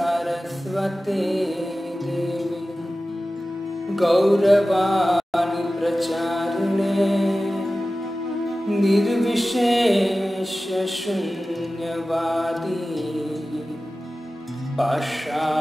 सरस्वते देवी। गौरवाणि प्रचारिणे। निर्विशेषशून्यवादी। पाश्चात्यदेशतारिणे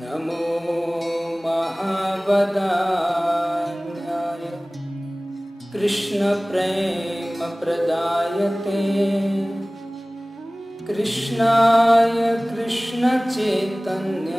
नमो महावदान्याय प्रदायते। कृष्णाय कृष्णचैतन्य।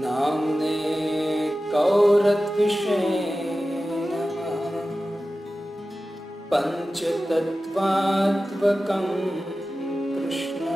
नाम्ने कौरद्विषये पञ्चतत्त्वात्मकं कृष्ण।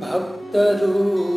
भक्तरूपस्वरूपकं।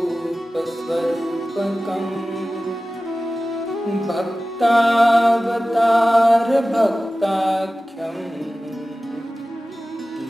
भक्त वतार भक्ताख्यम्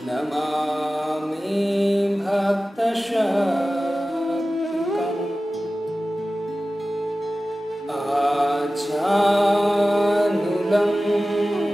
नमामि भक्तश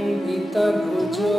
आचानुलम्बितभुजो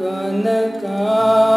कनका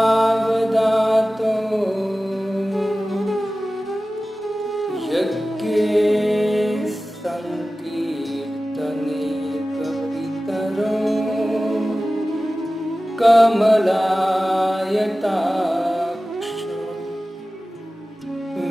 कमलायताक्ष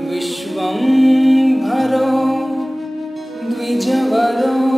विश्वं भरो द्विजवरो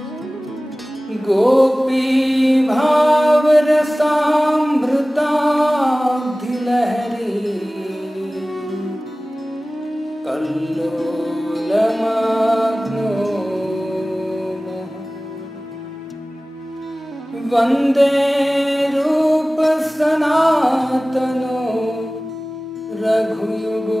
रघुयुगो।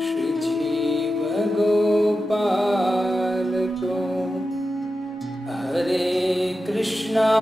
श्रीजीवगोपालको हरे कृष्णा।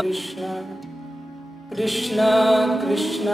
कृष्ण। कृष्ण कृष्ण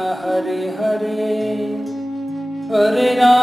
हरे हरे। हरे राम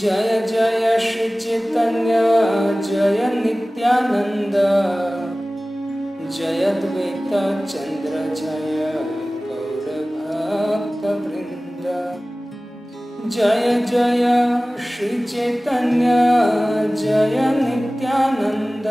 जय जय श्री चैतन्य जय नित्यानंद जयद्वैत चंद्र जय गौरभक्तवृन्द। जय जय श्री चैतन्य जय नित्यानंद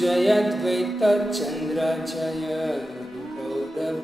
जयद्वैत चंद्र जय गौरभक्तवृन्द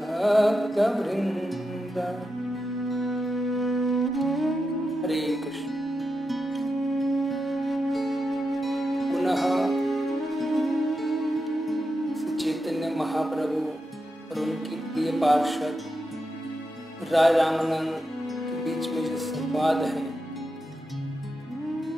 राय रामानंद के बीच में जो संवाद है,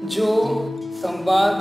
जो संवाद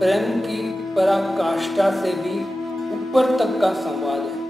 प्रेम की पराकाष्ठा से भी ऊपर तक का संवाद है।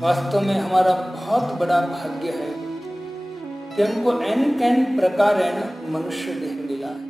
वास्तव में हमारा बहुत बड़ा भाग्य है कि हमको एन कैन प्रकार मनुष्य देह मिला है।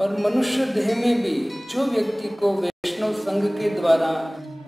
और मनुष्य देह में भी जो व्यक्ति को वैष्णव संघ के द्वारा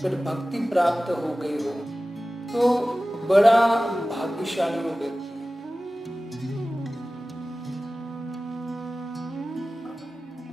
फिर भक्ति प्राप्त हो गई हो तो बड़ा भाग्यशाली हो व्यक्ति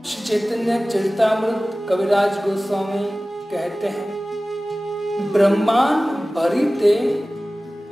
श्री चैतन्य चरितामृत कविराज गोस्वामी कहते हैं, ब्रह्मांड भरी ते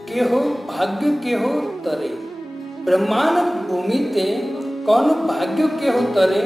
के हो भाग्य के हो तरे। ब्रह्मांड भूमि ते कौन भाग्य के हो तरे।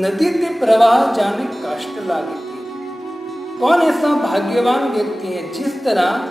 नदी के प्रवाह जाने कष्ट लागे। कौन ऐसा भाग्यवान व्यक्ति है जिस तरह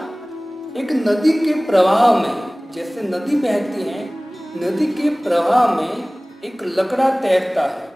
एक नदी के प्रवाह में, जैसे नदी बहती है, नदी के प्रवाह में एक लकड़ा तैरता है।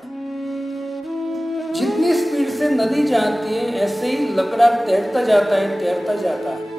जितनी स्पीड से नदी जाती है, ऐसे ही लकड़ा तैरता जाता है, तैरता जाता है।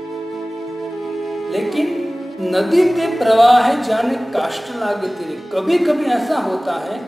लेकिन नदी के प्रवाह जाने काष्ट लागे तेरे। कभी कभी ऐसा होता है,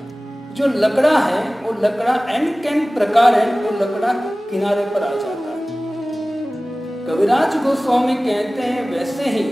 जो लकड़ा है, वो लकड़ा एन कैन प्रकार है, वो लकड़ा किनारे पर आ जाता है। कविराज गोस्वामी कहते हैं, वैसे ही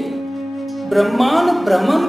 ब्रह्मांड भ्रमण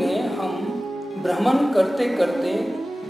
में हम भ्रमण करते करते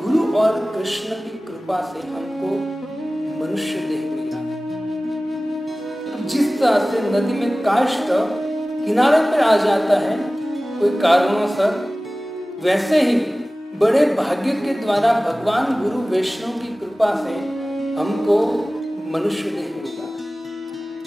गुरु और कृष्ण की कृपा से हमको मनुष्य देह मिला। जिस तरह से नदी में काष्ट किनारे पर आ जाता है, कोई कारणों वैसे ही बड़े भाग्य के द्वारा भगवान गुरु वैष्णव की कृपा से हमको मनुष्य देह मिला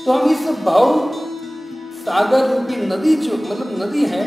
तो हम इस भाव सागर रूपी नदी जो मतलब नदी है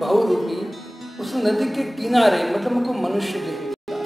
भाव रूपी, उस नदी के किनारे मतलब हमको मनुष्य देह मिला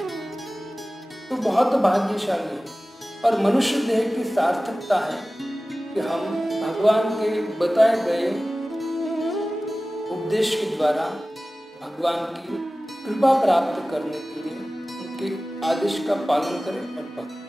तो बहुत भाग्यशाली है। और मनुष्य देह की सार्थकता है कि हम भगवान के बताए गए उपदेश के द्वारा भगवान की कृपा प्राप्त करने के लिए उनके आदेश का पालन करें और भक्ति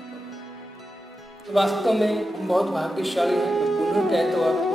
तो वास्तव में हम बहुत भाग्यशाली हैं पुनः कहता हूँ आपको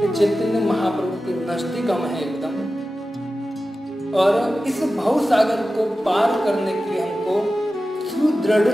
कि चैतन्य महाप्रभु के नज़दीक हम हैं एकदम। और इस भव सागर को पार करने के लिए हमको सुदृढ़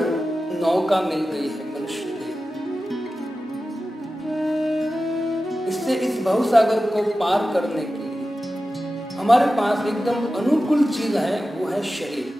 नौका मिल गई है मनुष्य इससे इस भव सागर को पार करने के लिए हमारे पास एकदम अनुकूल चीज़ है, वो है शरीर,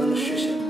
मनुष्य शरीर।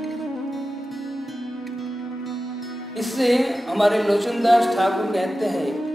इससे हमारे लोचनदास ठाकुर कहते हैं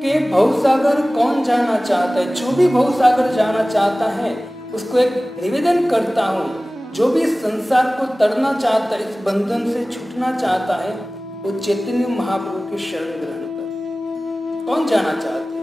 कि भवसागर कौन जाना चाहता है? जो भी भवसागर जाना चाहता है, उसको एक निवेदन करता हूँ, जो भी संसार को तड़ना चाहता है, इस बंधन से छूटना चाहता है, वो चैतन्य महाप्रभु की शरण ग्रहण कर। कौन जाना चाहता है?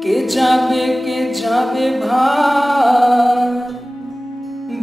के जाबे के जाबे भार,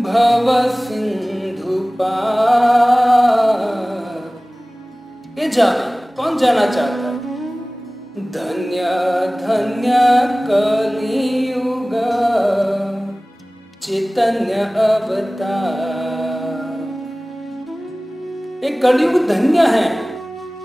भव सिंधु पार। जाबे कौन जाना चाहता है? धन्य धन्य कलियुग, चैतन्य अवतार। एक कलयुग धन्य है।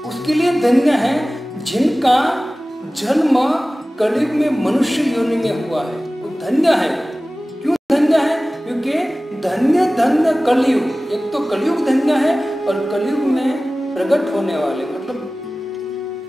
उसके लिए धन्य है जिनका जन्म कलयुग में मनुष्य योनि में हुआ है। वो धन्य है। क्यों धन्य है? क्योंकि धन्य धन्य कलयुग। एक तो कलयुग धन्य है और कलयुग में प्रकट होने वाले मतलब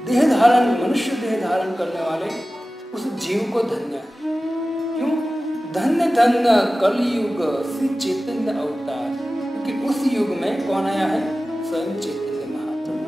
देह धारण, मनुष्य देह धारण करने वाले, उस जीव को धन्य है। क्यों? धन्य धन्य कलयुग श्री चैतन्य अवतार। क्योंकि उस युग में कौन आया है? स्वयं चैतन्य महाप्रभु।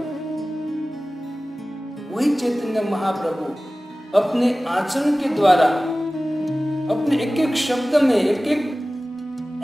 वही चैतन्य महाप्रभु अपने आचरण के द्वारा, अपने एक एक शब्द में एक एक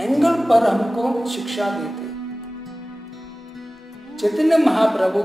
एंगल पर हमको शिक्षा देते चैतन्य महाप्रभु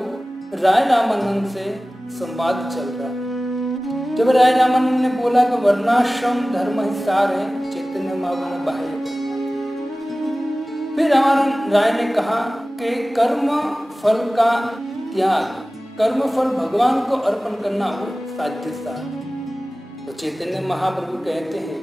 राय रामानंद से संवाद चल रहा। है जब राय रामानंद ने बोला कि वर्णाश्रम धर्म हिसार है चैतन्य महाप्रभु ने बाह्य फिर रामानंद राय ने कहा कि कर्म फल का त्याग, कर्म फल भगवान को अर्पण करना हो साध्य सार। तो चैतन्य महाप्रभु कहते हैं,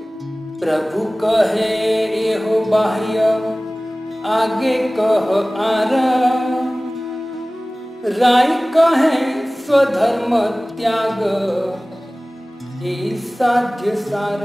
प्रभु कहे ये हो बाह्य, आगे कह आरा। राय का है स्वधर्म त्याग? साध्य सार।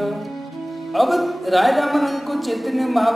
अब राय रामानंद को चैतन्य महा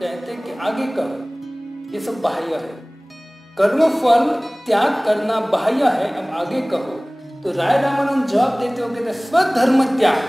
कहते कि आगे कहो ये सब बाह्य है। कर्म फल त्याग करना बाह्य है, अब आगे कहो। तो राय रामानंद जवाब देते हो कहते स्वधर्म त्याग।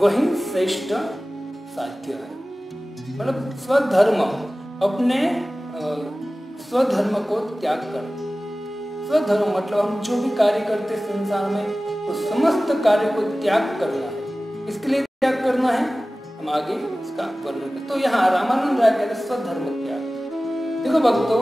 वही श्रेष्ठ साध्य है। मतलब स्वधर्म, अपने स्वधर्म को त्याग करना। स्वधर्म मतलब हम जो भी कार्य करते संसार में तो समस्त कार्य को त्याग करना है। इसके लिए त्याग करना है? हम आगे इसका वर्णन तो यहाँ रामानंद राय कहते स्वधर्म त्याग। देखो भक्तों,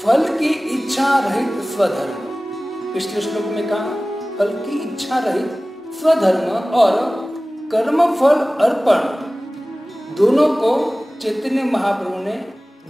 फल की इच्छा रहित स्वधर्म। पिछले श्लोक में कहा, फल की इच्छा रहित स्वधर्म और कर्म फल अर्पण, दोनों को चैतन्य महाप्रभु ने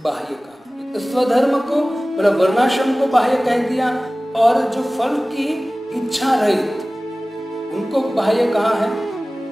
बाह्य कहा। स्वधर्म को मतलब वर्णाश्रम को बाह्य कह दिया और जो फल की इच्छा रहित, उनको बाह्य कहा है?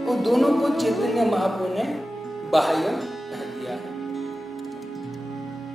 वो दोनों को चैतन्य महाप्रभु ने बाह्य कह दिया है।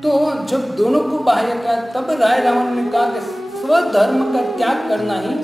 तो जब दोनों को बाह्य कहा, तब राय रावण ने कहा कि स्वधर्म का त्याग करना ही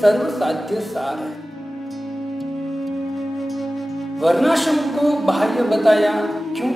सर्वसाध्य सार है। वर्णाश्रम को बाह्य बताया क्यों?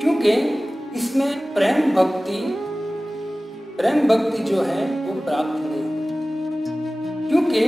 क्योंकि इसमें प्रेम भक्ति प्रेम भक्ति जो है, वो प्राप्त नहीं होगी। क्योंकि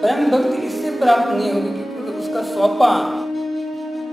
प्रेम भक्ति इससे प्राप्त नहीं होगी क्योंकि उसका सोपान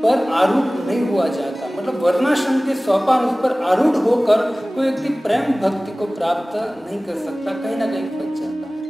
पर आरूढ़ नहीं हुआ जाता। मतलब वर्णाश्रम के सोपान उस पर आरूढ़ होकर कोई व्यक्ति प्रेम भक्ति को प्राप्त नहीं कर सकता, कहीं ना कहीं फंस जाता है।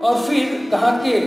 और फिर कहा कि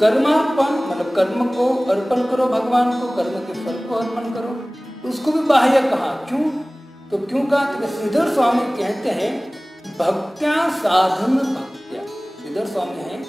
कर्मार्पण मतलब कर्म को अर्पण करो, भगवान को कर्म के फल को अर्पण करो, उसको भी बाह्य कहा। क्यों? तो क्यों कहा तो श्रीधर स्वामी कहते हैं, भक्त्या साधन भक्त्या। श्रीधर स्वामी है,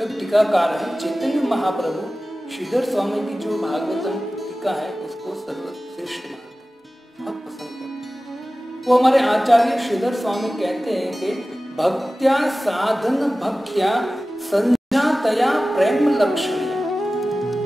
एक टीकाकार है, चैतन्य महाप्रभु। श्रीधर स्वामी की जो भागवतम टीका है, उसको सर्वश्रेष्ठ मानते बहुत पसंद करते वो हमारे आचार्य श्रीधर स्वामी कहते हैं कि, भक्त्या साधन भक्त्या संजातया प्रेम लक्षण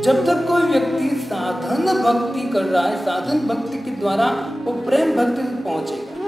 जब तक कोई व्यक्ति साधन भक्ति कर रहा है, साधन भक्ति के द्वारा वो प्रेम भक्ति तक पहुंचेगा।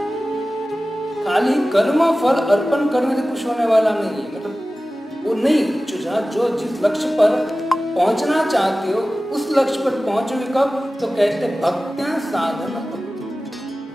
खाली कर्म फल अर्पण करने से कुछ होने वाला नहीं है। मतलब वो नहीं जो जो जिस लक्ष्य पर पहुँचना चाहते हो, उस लक्ष्य पर पहुंचोगे कब? तो कहते भक्त्या साधन भक्ति।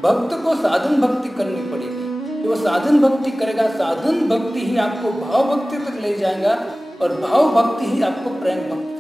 भक्त को साधन भक्ति करनी पड़ेगी। वो साधन भक्ति करेगा, साधन भक्ति ही आपको भाव भक्ति तक ले जाएगा और भाव भक्ति ही आपको प्रेम भक्ति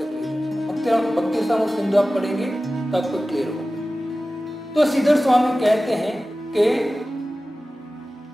हम सिंधु आप पढ़ेंगे तो आपको क्लियर होगा। तो सिद्धर स्वामी कहते हैं कि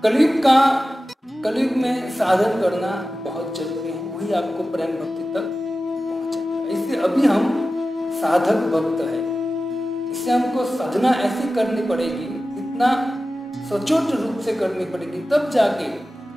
कलयुग का, कलयुग में साधन करना बहुत ज़रूरी है, वही आपको प्रेम भक्ति तक पहुंचाएगा। इसलिए अभी हम साधक भक्त है। इससे हमको साधना ऐसी करनी पड़ेगी, इतना सचोट रूप से करनी पड़ेगी, तब जाके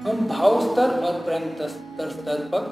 हम भाव स्तर और प्रेम स्तर पर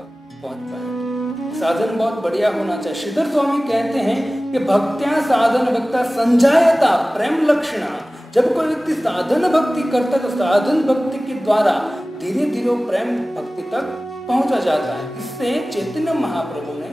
पहुँच पाएँगे साधन बहुत बढ़िया होना चाहिए। श्रीधर स्वामी कहते हैं कि भक्त्या साधन भक्ता संजायता, प्रेम लक्षणा। जब कोई व्यक्ति साधन भक्ति करता है तो साधन भक्ति के द्वारा धीरे धीरे प्रेम भक्ति तक पहुँचा जाता है। इससे चैतन्य महाप्रभु ने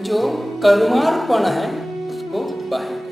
जो कर्मार्पण है, उसको बाहर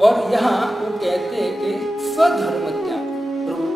और यहाँ वो कहते हैं कि स्वधर्म त्याग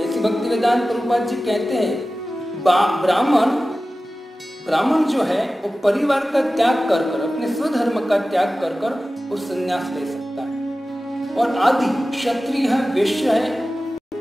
ऐसी भक्ति वेदांत प्रभुपाद जी कहते हैं ब्राह्मण ब्राह्मण जो है, वो परिवार का त्याग कर कर, अपने स्वधर्म का त्याग कर कर, वो संन्यास ले सकता है। और आदि क्षत्रिय है, वैश्य है,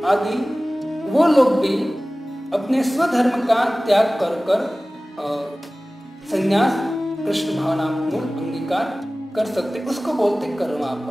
आदि, वो लोग भी अपने स्वधर्म का त्याग कर कर संन्यास, कृष्ण भावना मूल अंगीकार कर सकते। उसको बोलते कर्म आप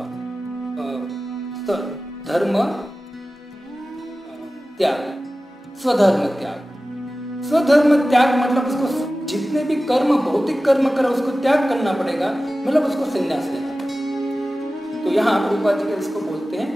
तो धर्म त्याग, स्वधर्म त्याग. स्वधर्म त्याग मतलब उसको जितने भी कर्म, भौतिक कर्म करे, उसको त्याग करना पड़ेगा मतलब उसको संन्यास लेना तो यहाँ रूपा जी इसको बोलते हैं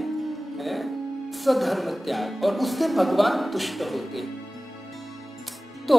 स्वधर्म त्याग, और उससे भगवान तुष्ट होते हैं. तो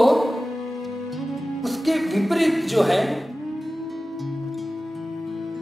उसके विपरीत जो है,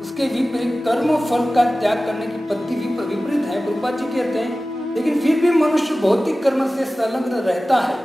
उसके विपरीत कर्म फल का त्याग करने की पद्धति विपरीत है, रूपा जी कहते हैं लेकिन फिर भी मनुष्य भौतिक कर्म से संलग्न रहता है।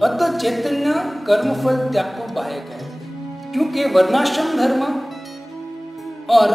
अतः चैतन्य कर्म फल त्याग को बाह्य कहते क्योंकि वर्णाश्रम धर्म और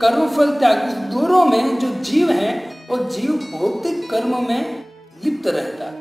कर्म फल त्याग दोनों में जो जीव है, वो जीव भौतिक कर्म में लिप्त रहता है।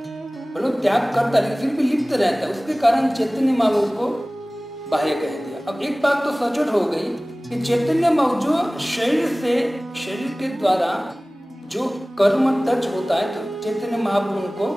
त्याग करता है फिर भी लिप्त रहता है। उसके कारण चैतन्य माँ उसको बाह्य कह दिया। अब एक बात तो सचोट हो गई कि चैतन्य माँ जो शरीर से, शरीर के द्वारा जो कर्म टच होता है तो चैतन्य महाप्रभु को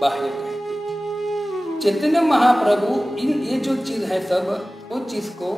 बाह्य कहते चैतन्य महाप्रभु, इन ये जो चीज़ है सब, वो चीज़ को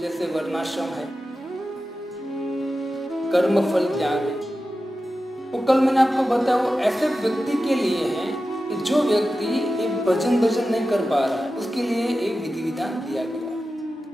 जैसे वर्णाश्रम है कर्म फल त्याग वो कल मैंने आपको बताया, वो ऐसे व्यक्ति के लिए है कि जो व्यक्ति एक भजन भजन नहीं कर पा रहा है उसके लिए एक विधि विधान दिया गया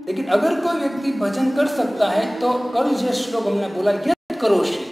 लेकिन अगर कोई व्यक्ति भजन कर सकता है तो जैसे श्लोक हमने बोला, यद करो श्री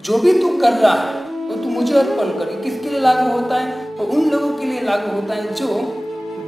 जो भी तू कर रहा है, वो तो तू मुझे अर्पण कर। किसके लिए लागू होता है? तो उन लोगों के लिए लागू होता है जो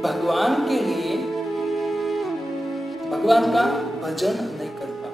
भगवान के लिए भगवान का भजन नहीं कर पा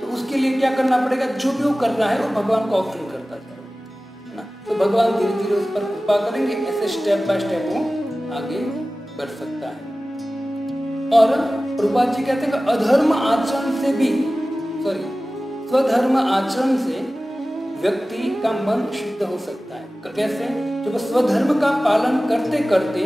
तो उसके लिए क्या करना पड़ेगा? जो भी वो कर रहा है, वो भगवान को ऑफरिंग करता जाए ना? तो भगवान धीरे धीरे उस पर कृपा करेंगे, ऐसे स्टेप बाय स्टेप वो आगे बढ़ सकता है। और प्रभुपाद जी कहते हैं अधर्म आचरण से भी सॉरी स्वधर्म आचरण से व्यक्ति का मन शुद्ध हो सकता है। कैसे? जब स्वधर्म का पालन करते करते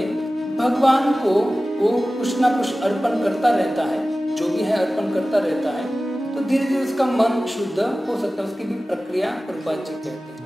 भगवान को वो कुछ ना कुछ अर्पण करता रहता है, जो भी है अर्पण करता रहता है तो धीरे धीरे उसका मन शुद्ध हो सकता है, उसकी भी प्रक्रिया जी कहते हैं।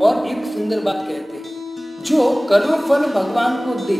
और एक सुंदर बात कहते हैं, जो कर्म फल भगवान को दे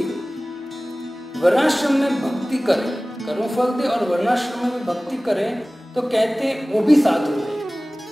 वर्णाश्रम में भक्ति करे कर्म फल दे और वर्णाश्रम में भक्ति करे तो कहते वो भी साधु है।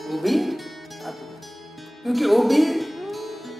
वो भी साधु क्योंकि वो भी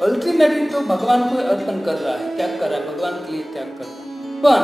अल्टीमेटली तो भगवान को अर्पण कर रहा है, त्याग कर रहा है, भगवान के लिए त्याग कर रहा पर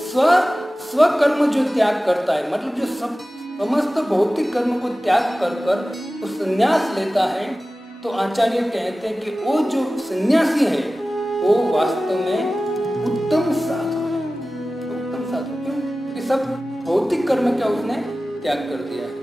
स्व स्व कर्म जो त्याग करता है मतलब जो सब, समस्त भौतिक कर्म को त्याग कर कर वो संन्यास लेता है तो आचार्य कहते हैं कि वो जो सन्यासी है, वो वास्तव में उत्तम साधु है। उत्तम साधु क्यों सब भौतिक कर्म क्या उसने त्याग कर दिया है।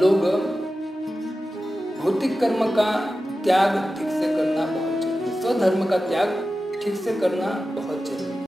लोग भौतिक कर्म का त्याग ठीक से करना बहुत ज़रूरी स्वधर्म का त्याग ठीक से करना बहुत ज़रूरी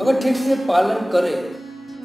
अगर ठीक से पालन करे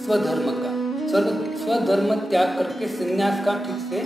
स्वधर्म का स्वधर्म त्याग करके संन्यास का ठीक से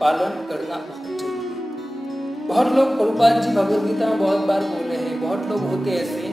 पालन करना बहुत ज़रूरी बहुत लोग प्रभुपाद जी, भगवत गीता में बहुत बार बोले हैं, बहुत लोग होते ऐसे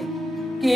कि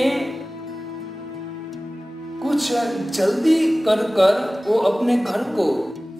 कुछ जल्दी कर कर वो अपने घर को,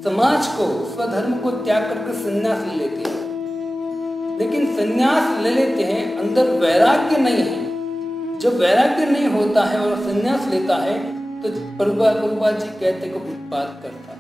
समाज को, स्वधर्म को त्याग करके संन्यास ले लेते हैं। लेकिन संन्यास ले लेते हैं, अंदर वैराग्य नहीं है। जब वैराग्य नहीं होता है और संन्यास लेता है तो प्रभुपा जी कहते को उत्पाद करता है।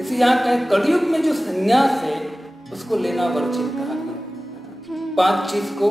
इसे यहाँ कहे, कलयुग में जो संन्यास है, उसको लेना वर्जित कहा गया पाँच चीज़ को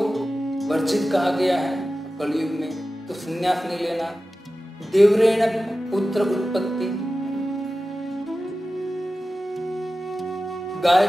वर्जित कहा गया है कलयुग में तो संन्यास नहीं लेना। देवरेण पुत्र उत्पत्ति। गाय,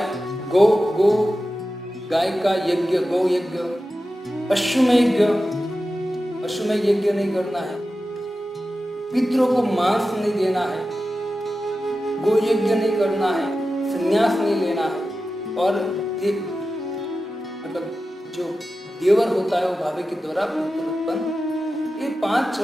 गो गो गाय का यज्ञ, गो, यज्ञ अश्वमेय यज्ञ अश्वमेय यज्ञ नहीं करना है। पितरों को मांस नहीं देना है। गो यज्ञ नहीं करना है। संन्यास नहीं लेना है। और मतलब जो देवर होता है वो भावे के द्वारा उत्पन्न। ये पाँच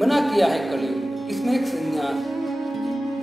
मना किया है कलयुग। इसमें एक संन्यास।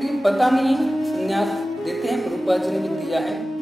लेकिन पता नहीं, संन्यास देते हैं, प्रभुपा जी ने भी दिया है।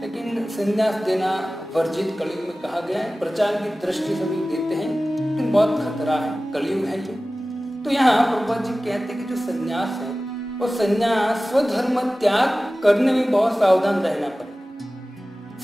लेकिन संन्यास देना वर्जित कलयुग में कहा गया है। प्रचार की दृष्टि से भी देते हैं, लेकिन बहुत खतरा है। कलयुग है ये। तो यहाँ प्रभुपा जी कहते हैं कि जो संन्यास है, वो संन्यास स्वधर्म त्याग करने में बहुत सावधान रहना पड़ेगा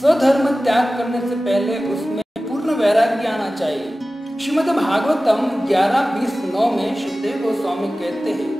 स्वधर्म त्याग करने से पहले उसमें पूर्ण वैराग्य आना चाहिए। श्रीमद भागवतम ग्यारह, बीस, नौ में सुखदेव गोस्वामी कहते हैं,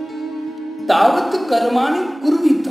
तावत कर्माणि कुर्वित,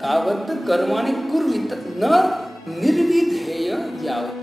तावत कर्माणि कुर्वित न निर्विधेय यावत।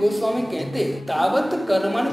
गोस्वामी कहते हैं, तावत कर्माणि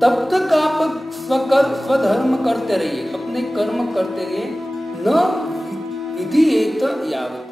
तब तक आप स्वकर स्वधर्म करते रहिए, अपने कर्म करते रहिए, न विधि यावत।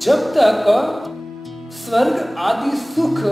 जब तक स्वर्ग आदि सुख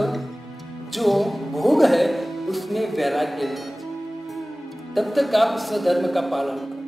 जो भोग है, उसमें वैराग्य तब तक आप स्वधर्म का पालन करो।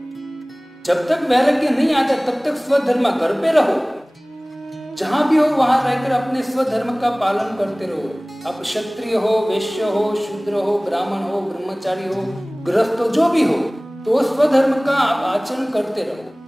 जब तक वैराग्य नहीं आता, तब तक स्वधर्म घर पे रहो। जहाँ भी हो, वहाँ रहकर अपने स्वधर्म का पालन करते रहो। आप क्षत्रिय हो, वैश्य हो, शूद्र हो, ब्राह्मण हो, ब्रह्मचारी हो गृहस्थ हो, जो भी हो तो स्वधर्म का आप आचरण करते रहो।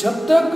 जब तक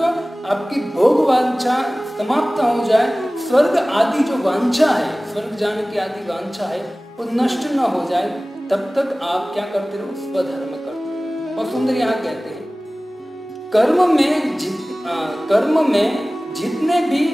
आपकी भोग वांछा समाप्त हो जाए स्वर्ग आदि जो वांछा है स्वर्ग जाने की आदि वांछा है वो नष्ट न हो जाए तब तक आप क्या करते रहो? स्वधर्म करते और सुंदर यहाँ कहते हैं कर्म में जित आ, कर्म में जितने भी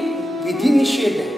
विधि निषेध है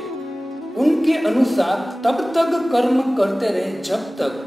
उनके अनुसार तब तक कर्म करते रहे जब तक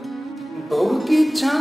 भोग की इच्छा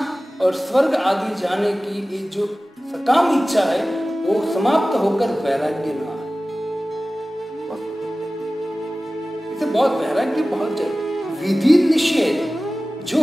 और स्वर्ग आदि जाने की जो सकाम इच्छा है वो समाप्त होकर वैराग्य न इसे बहुत वैराग्य बहुत ज़रूरी विधि निषेध, जो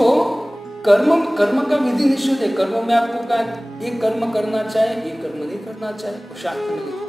कर्म कर्म का विधि निषेध है। कर्म में आपको कहा ये कर्म करना चाहे, ये कर्म नहीं करना चाहे, वो शास्त्र में लिखा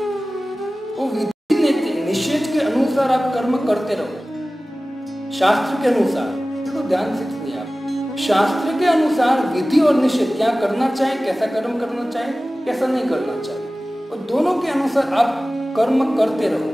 वो विधि निषेध के अनुसार आप कर्म करते रहो। शास्त्र के अनुसार तो ध्यान से सुनिए आप। शास्त्र के अनुसार विधि और निषेध क्या करना चाहे, कैसा कर्म करना चाहे, कैसा नहीं करना चाहिए और दोनों के अनुसार आप कर्म करते रहो।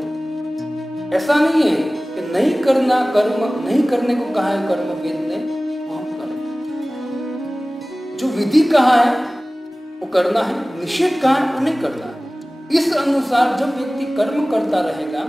ऐसा नहीं है कि नहीं करना कर्म, नहीं करने को कहा है कर्म वेद ने जो विधि कहा है, वो करना है, निषेध कहा है, वो नहीं करना है। इस अनुसार जब व्यक्ति कर्म करता रहेगा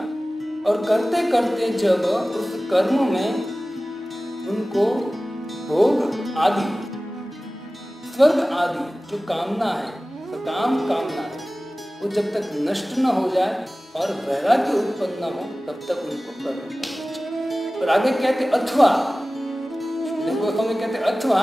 और करते करते जब उस कर्म में उनको भोग आदि, स्वर्ग आदि, जो कामना है काम कामना है वो जब तक नष्ट न हो जाए और वैराग्य उत्पन्न न हो, तब तक उनको और आगे कहते, अथवा हमें कहते, अथवा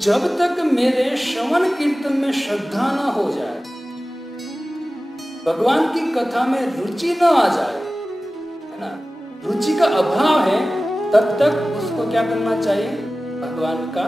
जब तक मेरे श्रवण कीर्तन में श्रद्धा न हो जाए, भगवान की कथा में रुचि न आ जाए, है ना? रुचि का अभाव है, तब तक उसको क्या करना चाहिए? भगवान का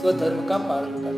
स्वधर्म का पालन करना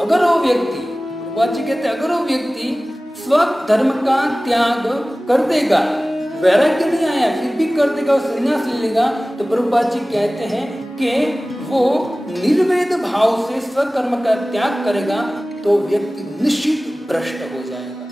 अगर वो व्यक्ति। जी कहते अगर वो व्यक्ति स्व धर्म का त्याग कर देगा। वैराग्य नहीं आया, फिर भी कर देगा और संन्यास ले लेगा। तो प्रभुपाद जी कहते हैं कि वो निर्वेद भाव से स्वकर्म का त्याग करेगा तो व्यक्ति निश्चित भ्रष्ट हो जाएगा।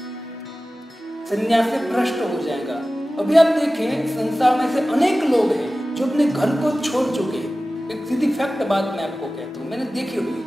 संन्यास से भ्रष्ट हो जाएगा। अभी आप देखें, संसार में से अनेक लोग हैं जो अपने घर को छोड़ चुके हैं। एक सीधी फैक्ट बात मैं आपको कहता हूँ। मैंने देखी हुई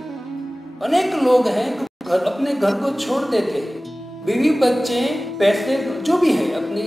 अनेक लोग हैं जो घर, अपने घर को छोड़ देते हैं। बीवी बच्चे, पैसे, जो भी है, अपनी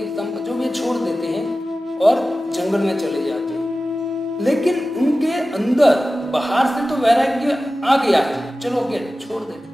जो भी छोड़ देते हैं और जंगल में चले जाते हैं। लेकिन उनके अंदर, बाहर से तो वैराग्य आ गया है। चलो क्या छोड़ देते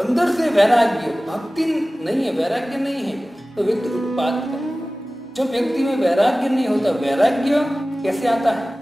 अंदर से वैराग्य, भक्ति नहीं है, वैराग्य नहीं है तो व्यक्ति उत्पाद जब व्यक्ति में वैराग्य नहीं होता, वैराग्य कैसे आता है?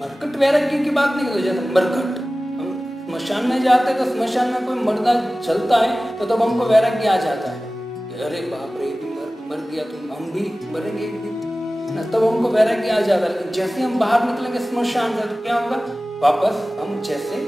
मरकट वैराग्य की बात नहीं करते जैसे मरकट। हम स्मशान में जाते तो स्मशान में कोई मर्दा चलता है तो तब हमको वैराग्य आ जाता है। अरे बाप रे मर, मर गया तो हम भी मरेंगे एक दिन। तब हमको वैराग्य आ जाता है। जैसे हम बाहर निकलेंगे स्मशान से तो क्या होगा? वापस हम जैसे।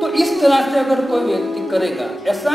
तो इस तरह से अगर कोई व्यक्ति करेगा ऐसा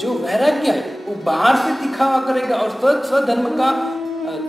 जो वैराग्य है वो बाहर से दिखावा करेगा और स्वधर्म का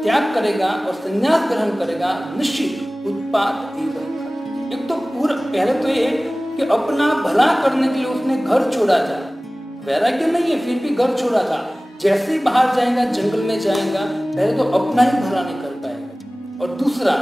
त्याग करेगा और संन्यास ग्रहण करेगा, निश्चित उत्पाद एक तो पूरा, पहले तो ये कि अपना भला करने के लिए उसने घर छोड़ा था। वैराग्य नहीं है, फिर भी घर छोड़ा था। जैसे ही बाहर जाएगा, जंगल में जाएगा, पहले तो अपना ही भला नहीं कर पाएगा। और दूसरा,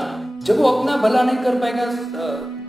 जब वो अपना भला नहीं कर पाएगा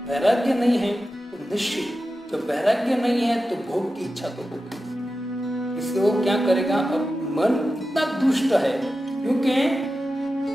वैराग्य नहीं है तो निश्चित, जब वैराग्य नहीं है तो भोग की इच्छा तो होगी। इसलिए वो क्या करेगा, अब मन इतना दुष्ट है, क्योंकि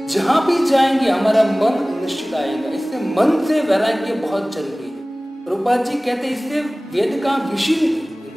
जहाँ भी जाएँगे, हमारा मन निश्चित आएगा। इससे मन से वैराग्य बहुत ज़रूरी है। रूपा जी कहते हैं इसलिए वेद का विषय,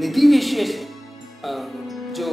निधि विशेष जो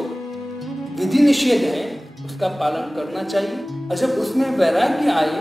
विधि निषेध है, उसका पालन करना चाहिए। और जब उसमें वैराग्य आए,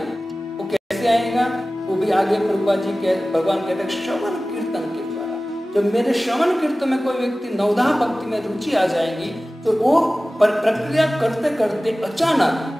वो कैसे आएगा? वो भी आगे प्रभुपा जी कह, भगवान कहते हैं, श्रवण कीर्तन के द्वारा। जब मेरे श्रवण कीर्तन में कोई व्यक्ति नवधा भक्ति में रुचि आ जाएगी तो वो प्रक्रिया करते करते अचानक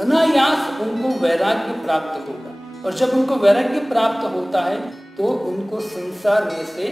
अनायास उनको वैराग्य प्राप्त होगा। और जब उनको वैराग्य प्राप्त होता है तो उनको संसार में से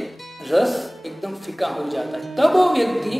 रस एकदम फिका हो जाता है। तब वो व्यक्ति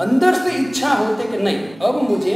अंदर से इच्छा होते कि नहीं, अब मुझे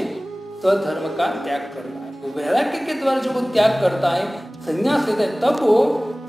स्वधर्म का त्याग करना है। तो वैराग्य के द्वारा जब वो त्याग करता है, संन्यास लेता है, तब वो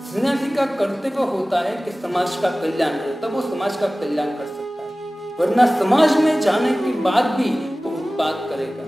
सन्यासी का कर्तव्य होता है कि समाज का कल्याण करे। तब वो समाज का कल्याण कर सकता है। वरना समाज में जाने के बाद भी वो उत्पाद करेगा।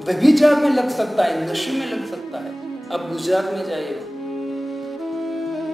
व्यभिचार में लग सकता है, नशे में लग सकता है। अब गुजरात में जाइए।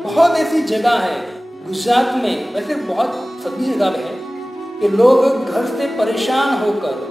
बहुत ऐसी जगह है, गुजरात में, वैसे बहुत सभी जगह है, कि लोग घर से परेशान होकर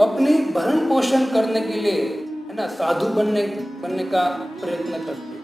अपनी भरण पोषण करने के लिए, है ना, साधु बनने बनने का प्रयत्न करते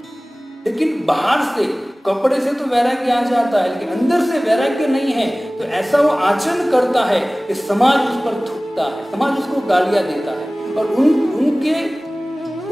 लेकिन बाहर से, कपड़े से तो वैराग्य आ जाता है, लेकिन अंदर से वैराग्य नहीं है तो ऐसा वो आचरण करता है कि समाज उस पर थूकता है, समाज उसको गालियाँ देता है। और उन उनके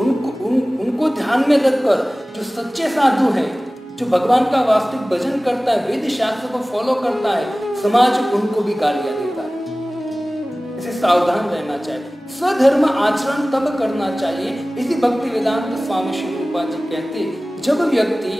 उनको उन, उनको ध्यान में रखकर जो सच्चे साधु हैं जो भगवान का वास्तविक भजन करता है वेद शास्त्र को फॉलो करता है समाज उनको भी गालियाँ देता है। इसे सावधान रहना चाहिए। स्वधर्म आचरण तब करना चाहिए इसी भक्ति वेदांत स्वामी श्री रूपा जी कहते जब व्यक्ति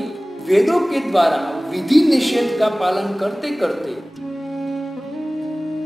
वेदों के द्वारा विधि निषेध का पालन करते करते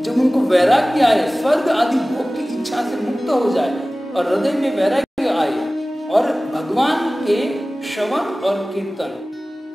जब उनको वैराग्य आए, स्वर्ग आदि भोग की इच्छा से मुक्त हो जाए और हृदय में वैराग्य आए और भगवान के श्रवण और कीर्तन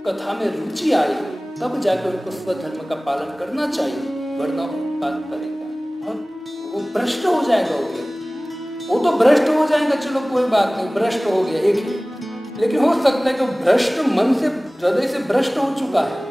कथा में रुचि आई तब जाकर उनको स्वधर्म का पालन करना चाहिए, वरना बात करेगा। और वो भ्रष्ट हो जाएगा वो वो तो भ्रष्ट हो जाएगा, चलो कोई बात नहीं, भ्रष्ट हो गया, एक ही। लेकिन हो सकता है कि भ्रष्ट मन से, हृदय से भ्रष्ट हो चुका है।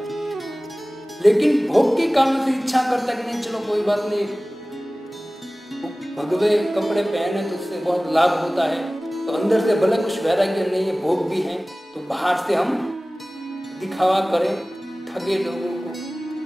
लेकिन भोग के कारण से इच्छा करता कि नहीं, चलो कोई बात नहीं। भगवे कपड़े पहने तो उससे बहुत लाभ होता है। तो अंदर से भले कुछ वैराग्य नहीं है, भोग भी है। तो बाहर से हम दिखावा करें, ठगे लोगों को।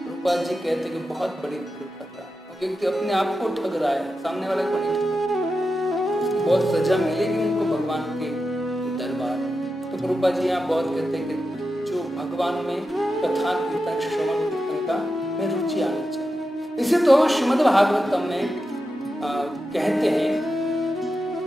रूपा जी कहते कि बहुत बड़ी दुर्घटना। व्यक्ति अपने आप को ठग रहा है, सामने वाले को नहीं ठग बहुत सजा मिलेगी उनको भगवान के दरबार तो रूपा जी यहाँ बहुत कहते हैं कि जो भगवान में कथा कीर्तन श्रवण का में रुचि आनी चाहिए इसे तो श्रीमद भागवतम में आ, कहते हैं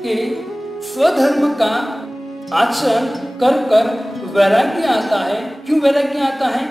कि स्वधर्म का आचरण कर कर वैराग्य आता है। क्यों वैराग्य आता है?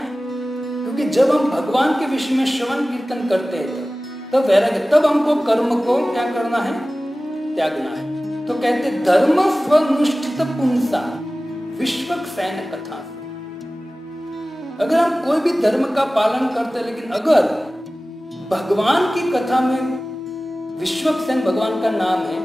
क्योंकि जब हम भगवान के विषय में श्रवण कीर्तन करते हैं तब तब वैराग्य तब हमको कर्म को क्या करना है? त्यागना है। तो कहते धर्म स्वनुष्ठित पुंसा विश्व सैन कथा। अगर हम कोई भी धर्म का पालन करते हैं, लेकिन अगर भगवान की कथा में विश्व भगवान का नाम है,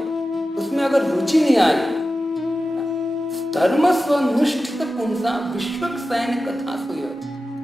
उसमें अगर रुचि नहीं आई धर्म स्वनुष्ठित पुंसा विश्वक सैन कथा सुय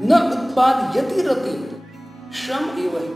न उत्पाद यति रति श्रम एवं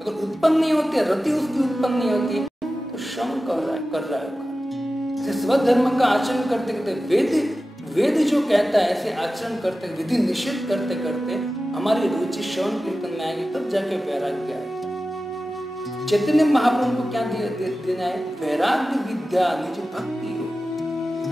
अगर उत्पन्न नहीं होती, रति उसकी उत्पन्न नहीं होती तो श्रम कर रहा है, कर रहा है। स्वधर्म का आचरण करते करते वेद वेद जो कहता है ऐसे आचरण करते विधि निषेध करते करते हमारी रुचि श्रवण कीर्तन में आएगी तब जाके वैराग्य आएगा। चैतन्य महाप्रभु को क्या दे, दे, देना है? वैराग्य विद्या निज भक्ति हो।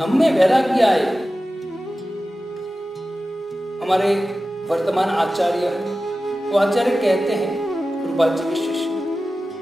हमें वैराग्य आए। हमारे वर्तमान आचार्य वो आचार्य कहते हैं गुरुपाल जी के शिष्य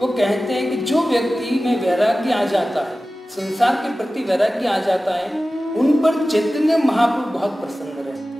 वो कहते हैं कि जो व्यक्ति में वैराग्य आ जाता है संसार के प्रति वैराग्य आ जाता है उन पर चैतन्य महाप्रभु बहुत प्रसन्न रहते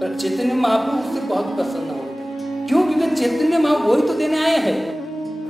पर चैतन्य महाप्रभु उससे बहुत प्रसन्न होते क्यों? क्योंकि चैतन्य महाप्रभु वही तो देने आए हैं।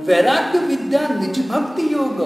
वैराग्य विद्या, निज भक्ति योग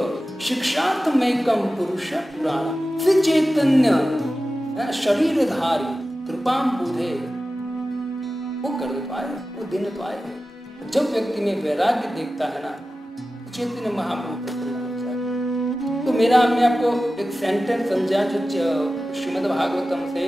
शिक्षार्थ में कम पुरुष, पुराण। चैतन्य शरीरधारी कृपाम बुधे वो कर तो आए, वो दिन तो आए जब व्यक्ति में वैराग्य देखता है ना, चैतन्य महाप्रभु तो मेरा मैं आपको एक सेंटेंस समझा जो श्रीमद भागवतम से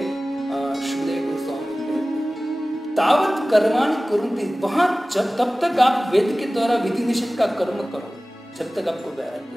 श्रीदेव गोस्वामी तावत कर्माण करुंती वहाँ जब, तब तक आप वेद के द्वारा विधि निषेध का कर्म करो, जब तक आपको वैराग्य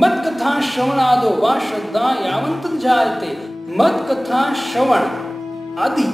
मत कथा श्रवण आदो व श्रद्धा यावंत जायते। मत कथा श्रवण आदि।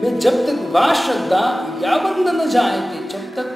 में जब तक वा श्रद्धा यावंद न जाएगी जब तक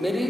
मेरी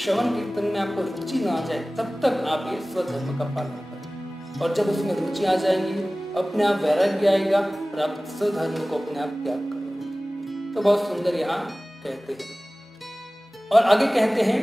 श्रवण कीर्तन में आपको रुचि ना आ जाए, तब तक आप ये स्वधर्म का पालन करें। और जब उसमें रुचि आ जाएगी, अपने आप वैराग्य आएगा और आप स्वधर्म को अपने आप त्याग करोगे। तो बहुत सुंदर यहाँ कहते हैं। और आगे कहते हैं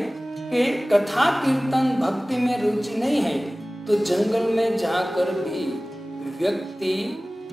कि कथा कीर्तन भक्ति में रुचि नहीं है तो जंगल में जाकर भी व्यक्ति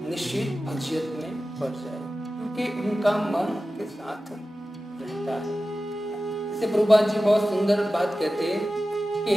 निश्चित भजियत में पड़ जाए, क्योंकि उनका मन के साथ रहता है। से प्रभुपाद जी बहुत सुंदर बात कहते हैं कि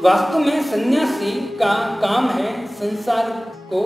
वास्तव में सन्यासी का काम है संसार को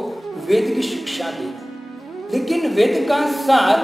वेद की शिक्षा देना। लेकिन वेद का सार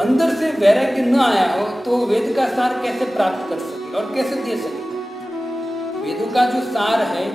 अंदर से वैराग्य न आया हो तो वेद का सार कैसे प्राप्त कर सके और कैसे दे सकेगा वेदों का जो सार है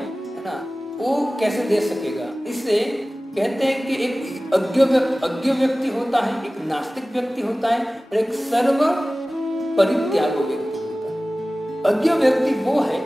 ना, वो कैसे दे सकेगा? इससे कहते हैं कि एक अज्ञ व्यक्ति होता है, एक नास्तिक व्यक्ति होता है, और एक सर्व परित्याग व्यक्ति होता है। अज्ञ व्यक्ति वो है,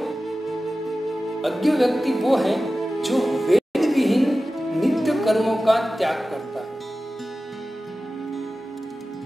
अज्ञ व्यक्ति वो है जो वेद विहीन नित्य कर्मों का त्याग करता है।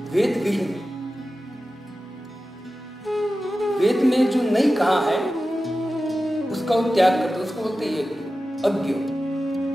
वेद विहीन वेद में जो नहीं कहा है, उसका वो त्याग करता है, उसको बोलते हैं अज्ञ।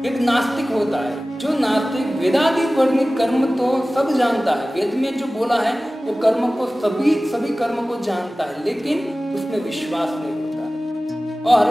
एक नास्तिक होता है। जो नास्तिक वेदादि वर्णित कर्म तो सब जानता है। वेद में जो बोला है, वो कर्म को सभी सभी कर्म को जानता है, लेकिन उसमें विश्वास नहीं होता है। और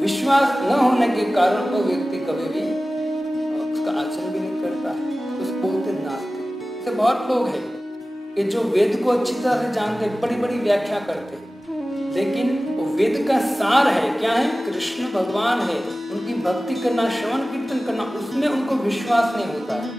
विश्वास न होने के कारण वो व्यक्ति कभी भी उसका आचरण भी नहीं करता है। उसको बोलते नास्तिक। ऐसे बहुत लोग हैं कि जो वेद को अच्छी तरह से जानते बड़ी बड़ी व्याख्या करते लेकिन वेद का सार है। क्या है? कृष्ण भगवान है। उनकी भक्ति करना, श्रवण कीर्तन करना, उसमें उनको विश्वास नहीं होता। है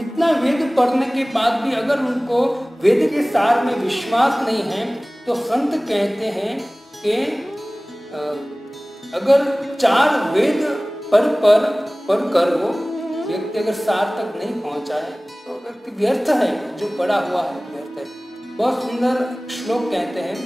इतना वेद पढ़ने के बाद भी अगर उनको वेद के सार में विश्वास नहीं है तो संत कहते हैं कि अगर चार वेद पर पर पर कर वो व्यक्ति अगर सार तक नहीं पहुँचा है तो व्यक्ति व्यर्थ है, जो पड़ा हुआ है, व्यर्थ है। बहुत सुंदर श्लोक कहते हैं,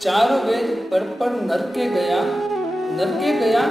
चारों वेद पर पर पढ़ नरके गया नरके गया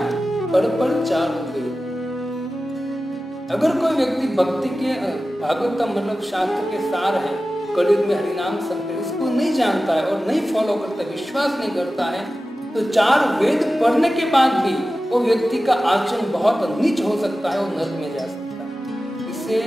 पढ़ पढ़ चारों वेद अगर कोई व्यक्ति भक्ति के भागवतम मतलब शास्त्र के सार है, कलयुग में हरिनाम संत उसको नहीं जानता है और नहीं फॉलो करता, विश्वास नहीं करता है तो चार वेद पढ़ने के बाद भी वो व्यक्ति का आचरण बहुत नीच हो सकता है और नर्क में जा सकता है। इससे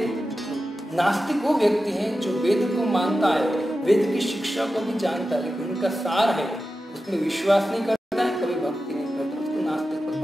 नास्तिक वो व्यक्ति है जो वेद को मानता है, वेद की शिक्षा को भी जानता है, लेकिन उनका सार है, उसमें विश्वास नहीं करता।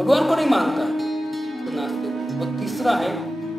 भगवान को नहीं मानता। है तो नास्तिक और तीसरा है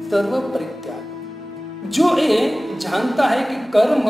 सर्व परित्याग जो ये जानता है कि कर्म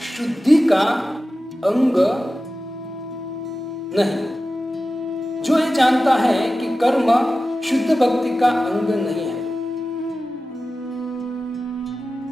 शुद्धि का अंग नहीं, जो ये जानता है कि कर्म शुद्ध भक्ति का अंग नहीं है,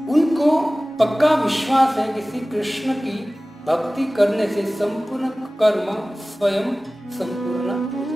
उनको पक्का विश्वास है कि श्री कृष्ण की भक्ति करने से संपूर्ण कर्म स्वयं संपूर्ण हो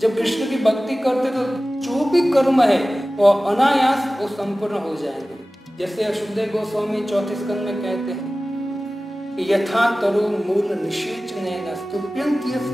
जब कृष्ण की भक्ति करते तो जो भी कर्म है, वो अनायास वो संपूर्ण हो जाएँगे। जैसे अशुदेव गोस्वामी चौथे स्कंद में कहते हैं कि यथा तरु मूल निषेचन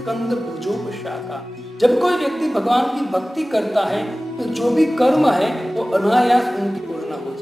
स्कंद भुजोप शाखा जब कोई व्यक्ति भगवान की भक्ति करता है तो जो भी कर्म है, वो अनायास उनकी पूर्ण हो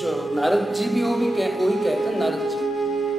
जो नारद जी भी वो भी कह वही कहते हैं, नारद जी,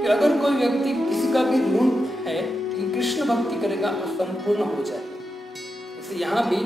कि अगर कोई व्यक्ति किसी का भी ऋण है कि कृष्ण भक्ति करेगा वो संपूर्ण हो जाएगा इसे यहाँ भी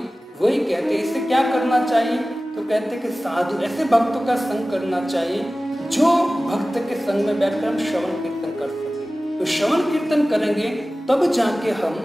वही कहते हैं इससे क्या करना चाहिए? तो कहते कि साधु, ऐसे भक्तों का संग करना चाहिए, जो भक्त के संग में बैठकर हम श्रवण कीर्तन कर सके। तो श्रवण कीर्तन करेंगे, तब जाके हम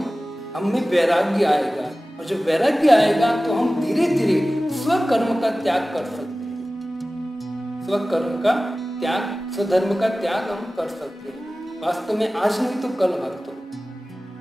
हम में वैराग्य आएगा। और जब वैराग्य आएगा तो हम धीरे धीरे स्वकर्म का त्याग कर सकते हैं। स्वकर्म का त्याग, स्वधर्म का त्याग हम कर सकते हैं। वास्तव में आज नहीं तो कल भक्तों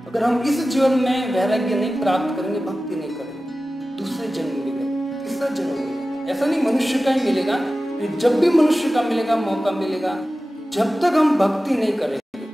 अगर हम इस जीवन में वैराग्य नहीं प्राप्त करेंगे, भक्ति नहीं करेंगे, दूसरे जन्म मिलेगा, तीसरा जन्म मिलेगा। ऐसा नहीं मनुष्य का ही मिलेगा जब भी मनुष्य का मिलेगा, मौका मिलेगा, जब तक हम भक्ति नहीं करेंगे,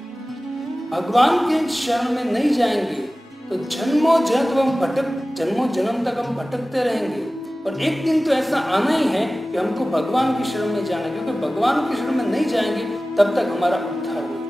भगवान के शरण में नहीं जाएँगे तो जन्मों जन्म हम भटक, जन्मों जन्म तक हम भटकते रहेंगे। और एक दिन तो ऐसा आना ही है कि हमको भगवान की शरण में जाना क्योंकि भगवान की शरण में नहीं जाएँगे, तब तक हमारा उद्धार नहीं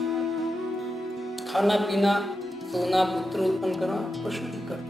खाना पीना सोना पुत्र उत्पन्न करना कुछ नहीं कर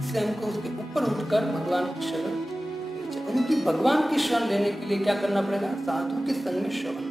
इसलिए हमको उसके ऊपर उठकर भगवान की शरण उनकी भगवान की शरण लेने के लिए क्या करना पड़ेगा? साधु के संग में श्रवण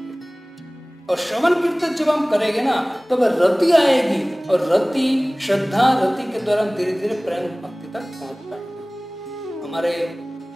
और श्रवण कीर्तन जब हम करेंगे ना, तब रति आएगी और रति, श्रद्धा रति के द्वारा धीरे धीरे प्रेम भक्ति तक पहुँच पाएँगे हमारे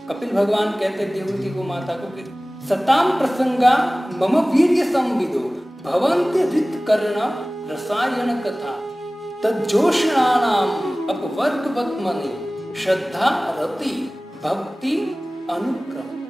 कपिल भगवान कहते देवती को, माता को कि, सताम प्रसंगा मम वीर संविदो भवंत रित कर्ण रसायन कथा तजोषणानाम अपवर्गवत मनि श्रद्धा, रति, भक्ति, अनुक्रम।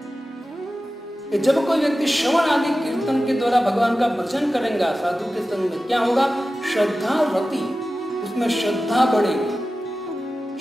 जब कोई व्यक्ति श्रवण आदि कीर्तन के द्वारा भगवान का भजन करेगा, साधु के संग में क्या होगा? श्रद्धा, रति, उसमें श्रद्धा बढ़ेगी।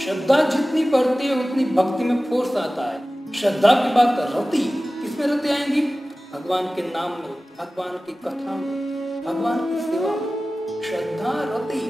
श्रद्धा जितनी बढ़ती है, उतनी भक्ति में फोर्स आता है। श्रद्धा की बात रति, किसमें रति आएँगी? भगवान के नाम में, भगवान की कथा में, भगवान की सेवा में। श्रद्धा रति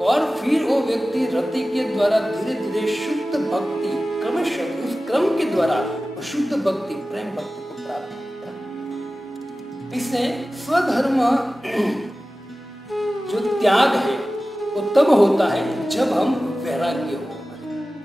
और फिर वो व्यक्ति रति के द्वारा धीरे धीरे शुद्ध भक्ति क्रमशः उस क्रम के द्वारा शुद्ध भक्ति, प्रेम भक्ति को प्राप्त इससे स्वधर्म जो त्याग है, वो तब होता है जब हम वैराग्य हो।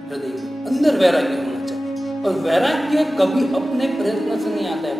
हृदय अंदर वैराग्य होना चाहिए। और वैराग्य कभी अपने प्रयत्न से नहीं आता है।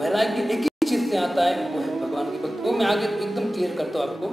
वैराग्य एक ही चीज़ से आता है, वो है की वो मैं आगे एकदम क्लियर करता हूँ आपको।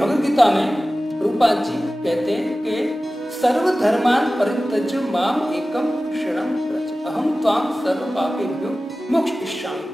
भगवत गीता में रूपा जी कहते हैं कि सर्वधर्मान परित्यज माम एकम शरण अहम त्वाम सर्व पापेभ्यो मोक्ष इच्छामि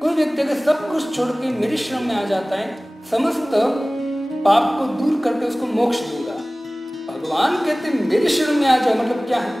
कोई व्यक्ति अगर सब कुछ छोड़ के मेरे श्रम में आ जाता है, समस्त पाप को दूर करके उसको मोक्ष दूँगा। भगवान कहते मेरे श्रम में आ जाओ मतलब क्या है?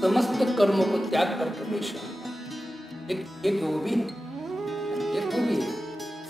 समस्त कर्मों को त्याग करके मेरे श्रम एक एक वो भी है। एक भी है।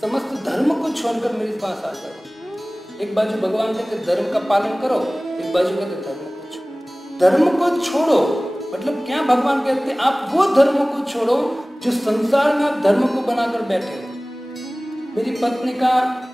समस्त धर्म को छोड़कर मेरे पास आ जाओ। एक बाजू भगवान कहते धर्म का पालन करो, एक बाजू कहते धर्म को छोड़ो। धर्म को छोड़ो मतलब क्या भगवान कहते आप वो धर्म को छोड़ो, जो संसार में आप धर्म को बनाकर बैठे हो। मेरी पत्नी का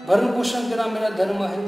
भरण पोषण करना मेरा धर्म है।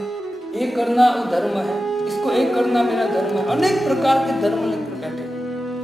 ये करना वो धर्म है। इसको एक करना मेरा धर्म है। अनेक प्रकार के धर्म लेकर बैठे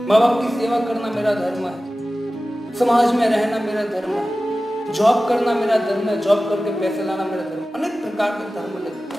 माँ बाप की सेवा करना मेरा धर्म है। समाज में रहना मेरा धर्म है। जॉब करना मेरा धर्म है जॉब करके पैसे लाना मेरा धर्म अनेक प्रकार के धर्म लेकर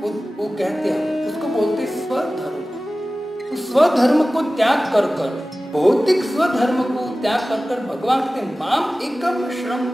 वो वो कहते हैं, उसको बोलते स्वधर्म। स्वधर्म को त्याग कर कर, भौतिक स्वधर्म को त्याग कर कर भगवान के माम एकम श्रम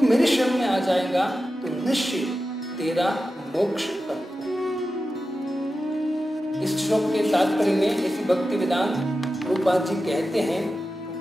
तू मेरे श्रम में आ जाएगा तो निश्चित तेरा मोक्ष इस श्लोक के तात्पर्य में ऐसी भक्ति वेदांत रूपपाल जी कहते हैं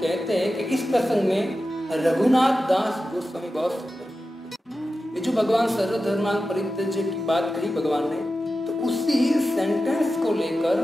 कहते हैं कि इस प्रसंग में रघुनाथ दास गोस्वामी बहुत सुंदर। ये जो भगवान सर्वधर्मान परित्यज्य की बात कही भगवान ने तो उसी सेंटेंस को लेकर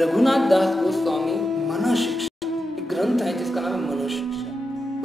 रघुनाथ दास गोस्वामी मना शिक्षा ग्रंथ है जिसका नाम है मनुष्य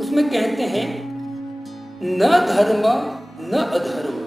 उसमें कहते हैं, न धर्म, न अधर्म,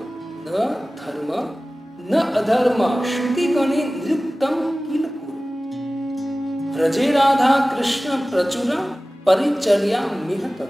न धर्म, न अधर्म श्रुति गणे निरुक्तम किल व्रजे राधा कृष्ण प्रचुर परिचर्या मिहत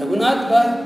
रघुनाथ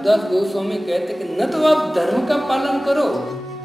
दास गोस्वामी कहते कि न तो आप धर्म का पालन करो,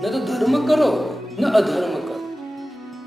न तो धर्म करो, न अधर्म करो।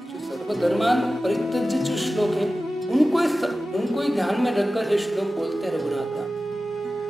जो सर्वधर्मान परित्यज जो श्लोक है, उनको इस उनको ही ध्यान में रखकर ये श्लोक बोलते हैं रघुनाथ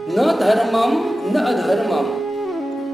न धर्मम, न अधर्मम,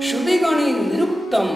श्रुति गणी निरुक्तम।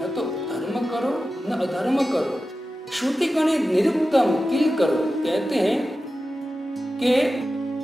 न तो धर्म करो, न अधर्म करो, श्रुति गणी निरुक्तम, किल करो। कहते हैं कि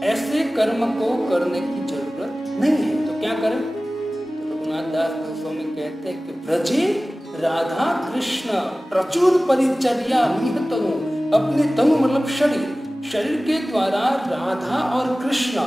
ऐसे कर्म को करने की ज़रूरत नहीं है। तो क्या करें? तो रघुनाथ दास गोस्वामी कहते हैं कि, ब्रजे, राधा कृष्ण, प्रचुर परिचर्या मिहतनु अपने तनु मतलब शरीर शरीर के द्वारा राधा और कृष्ण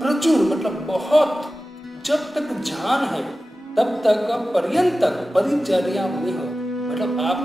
प्रचुर मतलब बहुत, जब तक जान है, तब तक पर्यंत परिचर्या में हो। मतलब आप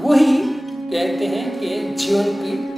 वही कहते हैं कि जीवन की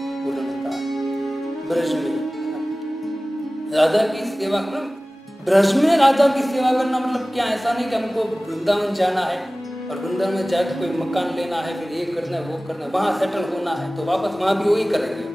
ब्रज में राधा की सेवा करना ब्रज में राधा की सेवा करना मतलब क्या? ऐसा नहीं कि हमको वृंदावन जाना है और वृंदावन में जाकर कोई मकान लेना है, फिर ये करना है, वो करना है, वहाँ सेटल होना है तो वापस वहाँ भी वही करेंगे।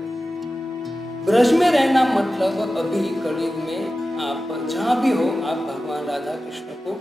ब्रज में रहना मतलब अभी कलयुग में आप, जहाँ भी हो, आप भगवान राधा कृष्ण को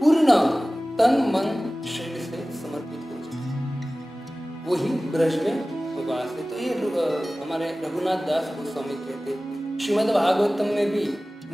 पूर्ण तन, मन, शरीर से समर्पित हो जाए वही ब्रज में भगवान से तो ये हमारे रघुनाथ दास गोस्वामी कहते श्रीमद भागवतम में भी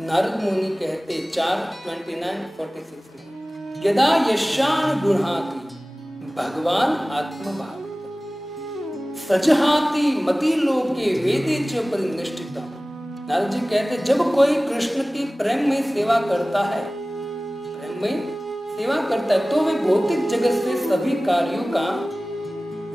नारद मुनि कहते चार ट्वेंटी नाइन फोर्टी सिक्स में यदा यशान गुणाति भगवान आत्मभाव सजहाती मती लोके वेदे च परिनिष्ठित नारद जी कहते जब कोई कृष्ण की प्रेम में सेवा करता है प्रेम में सेवा करता है तो वे भौतिक जगत से सभी कार्यों का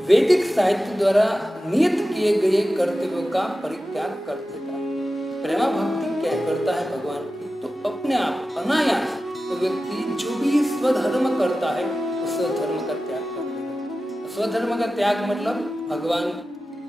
वैदिक साहित्य द्वारा नियत किए गए कर्तव्यों का परित्याग कर देता है। प्रेमा भक्ति क्या करता है भगवान की? तो अपने आप अनायास तो व्यक्ति जो भी स्वधर्म करता है उस स्वधर्म का त्याग कर देगा स्वधर्म का त्याग मतलब भगवान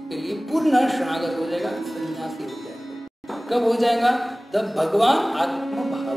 के लिए पूर्ण शरणागत हो जाएगा, सन्यासी हो जाएगा। कब हो जाएगा? जब भगवान आत्म भाव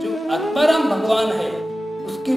जो आत्माराम भगवान है, उसके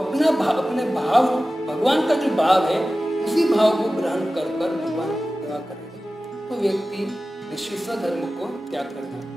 अपना भाव अपने भाव भगवान का जो भाव है, उसी भाव को ग्रहण कर कर भगवान की सेवा करेगा। तो व्यक्ति निश्चित धर्म को त्याग करता है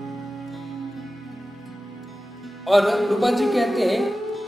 और रूपा जी कहते हैं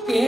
कि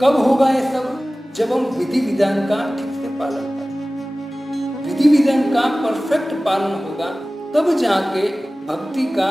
कब होगा ये सब? जब हम विधि विधान का ठीक से पालन करें। विधि विधान का परफेक्ट पालन होगा, तब जाके भक्ति का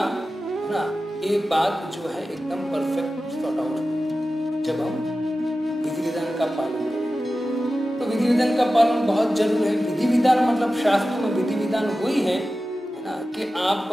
ना, ये बात जो है, एकदम परफेक्ट सॉर्ट आउट जब हम विधि विधान का पालन तो विधि विधान का पालन बहुत ज़रूरी है। विधि विधान मतलब शास्त्र में विधि विधान वही है ना, कि आप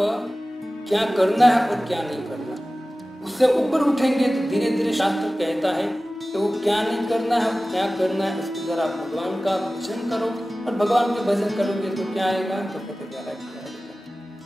क्या करना है और क्या नहीं करना उससे ऊपर उठेंगे तो धीरे धीरे शास्त्र कहता है कि वो क्या नहीं करना है, क्या करना है, उसके द्वारा भगवान का भजन करो और भगवान के भजन करोगे तो क्या आएगा? तो कहते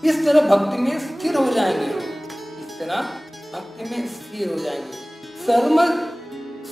इस तरह भक्ति में स्थिर हो जाएँगे इस तरह भक्ति में स्थिर हो जाएँगे। सर्व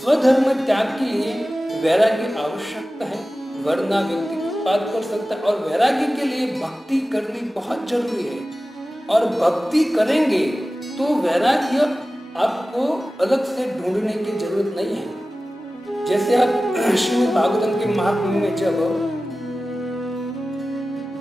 स्वधर्म त्याग के लिए वैराग्य आवश्यकता है। वरना व्यक्ति उत्पाद कर सकता है और वैराग्य के लिए भक्ति करनी बहुत ज़रूरी है। और भक्ति करेंगे तो वैराग्य आपको अलग से ढूँढने की ज़रूरत नहीं है। जैसे आप श्रीमद भागवतम के महात्म्य में जब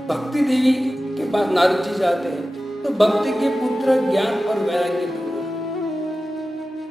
भक्ति देवी के पास नारद जी जाते हैं तो भक्ति के पुत्र ज्ञान और वैराग्य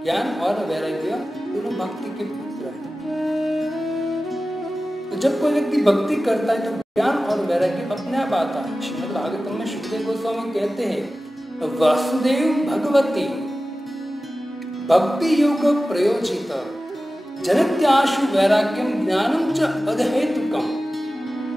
ज्ञान और वैराग्य दोनों भक्ति के पुत्र हैं। तो जब कोई व्यक्ति भक्ति करता है तो ज्ञान और वैराग्य अपने आप आता है। श्रीमद भागवतम में सुखदेव गोस्वामी कहते हैं, वासुदेव भगवती, भक्ति योग प्रयोजित, जनत्याशु वैराग्यम ज्ञानम च अधहेतुकम।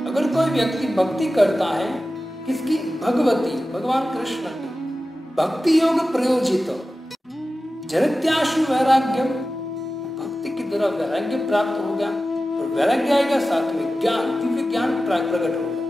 अगर कोई व्यक्ति भक्ति करता है, किसकी? भगवती, भगवान कृष्ण की। भक्ति योग प्रयोजित। जनत्याशु वैराग्यम। भक्ति की तरह वैराग्य प्राप्त हो गया और वैराग्य आएगा, साथ में ज्ञान, दिव्य ज्ञान प्रकट होगा।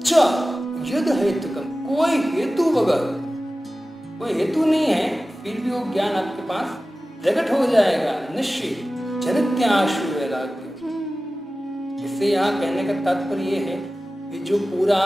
च युद्ध हेतु कम कोई हेतु वगैर, कोई हेतु नहीं है, फिर भी वो ज्ञान आपके पास प्रकट हो जाएगा, निश्चित। जनत्याशु वैराग्य। इससे यहाँ कहने का तात्पर्य है कि जो पूरा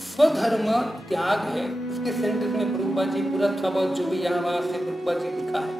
स्वधर्म त्याग है उसके सेंटेंस में प्रभुपा जी पूरा थोड़ा जो भी यहाँ वहाँ से प्रभुपा जी लिखा है।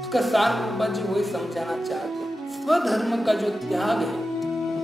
उसका सार प्रभुपा जी वही समझाना चाहते हैं। स्वधर्म का जो त्याग है,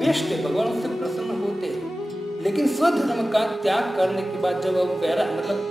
बेस्ट है, भगवान उससे प्रसन्न होते हैं। लेकिन स्वधर्म का त्याग करने के बाद जब हम वैरा मतलब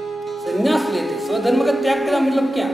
संन्यास लेते स्वधर्म का त्याग करा मतलब क्या?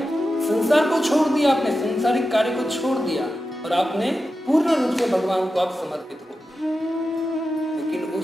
संसार को छोड़ दिया आपने, संसारिक कार्य को छोड़ दिया और आपने पूर्ण रूप से भगवान को आप समर्पित हो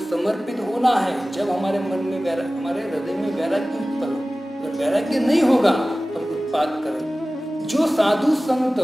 समर्पित होना है। जब हमारे मन में हमारे हृदय में वैराग्य उत्पन्न हो अगर वैराग्य नहीं होगा तो हम उत्पाद करेंगे जो साधु संत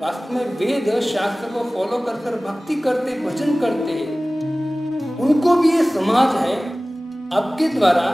वास्तव में वेद, शास्त्र को फॉलो कर कर भक्ति करते, भजन करते, उनको भी ये समाज है, आपके द्वारा,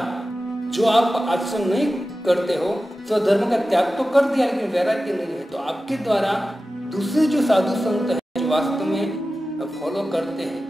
जो आप आचरण नहीं करते हो, स्वधर्म का त्याग तो कर दिया, लेकिन वैराग्य नहीं है। तो आपके द्वारा दूसरे जो साधु संत हैं, जो वास्तव में फॉलो करते हैं,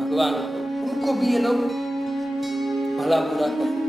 भगवान को भी ये लोग भला बुरा करते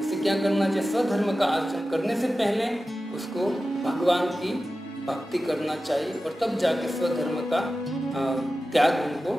इसे क्या करना चाहिए? स्वधर्म का आचरण करने से पहले उसको भगवान की भक्ति करना चाहिए और तब जाके स्वधर्म का त्याग उनको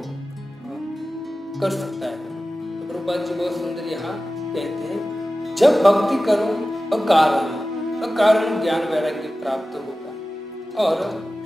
कर सकता है। तो प्रभुपाद जी बहुत सुंदर यहाँ कहते हैं, जब भक्ति करो, अकारण अकारण ज्ञान वैराग्य प्राप्त होगा। और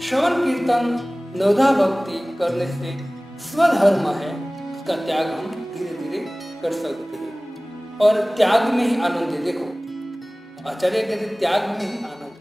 श्रवण कीर्तन, नवधा भक्ति करने से स्वधर्म है उसका त्याग हम धीरे धीरे कर सकते हैं। और त्याग में ही आनंद है, देखो। आचार्य कहते त्याग में ही आनंद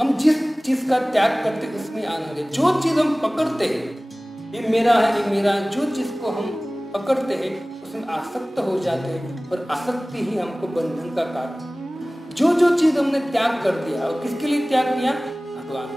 हम जिस चीज़ का त्याग करते उसमें आनंद है। जो चीज़ हम पकड़ते हैं, ये मेरा है, ये मेरा है, जो चीज़ को हम पकड़ते हैं, उसमें आसक्त हो जाते हैं और आसक्ति ही हमको बंधन का कारण जो जो चीज़ हमने त्याग कर दिया, और किसके लिए त्याग किया? भगवान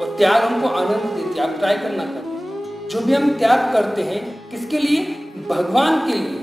और त्याग हमको आनंद देती आप ट्राई करना कर जो भी हम त्याग करते हैं, किसके लिए? भगवान के लिए।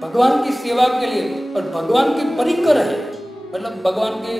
भगवान की सेवा के लिए। और भगवान के परिकर है। मतलब भगवान के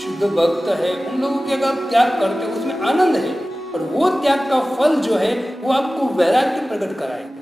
शुद्ध भक्त है। उन लोगों के अगर आप त्याग करते हैं, उसमें आनंद है। और वो त्याग का फल जो है, वो आपको वैराग्य प्रकट कराएगा।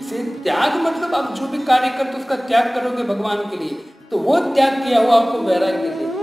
इसे त्याग मतलब आप जो भी कार्य करते हो, उसका त्याग करोगे भगवान के लिए तो वो त्याग किया हुआ आपको वैराग्य दे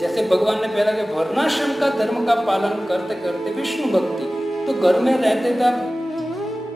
जैसे भगवान ने पहला कि वर्णाश्रम का धर्म का पालन करते करते विष्णु भक्ति तो घर में रहते थे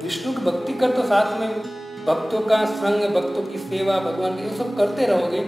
विष्णु की भक्ति कर तो साथ में भक्तों का संग, भक्तों की सेवा, भगवान की सब करते रहोगे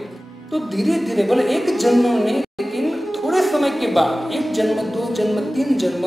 तो धीरे धीरे बोले एक जन्म में लेकिन थोड़े समय के बाद, एक जन्म, दो जन्म, तीन जन्म,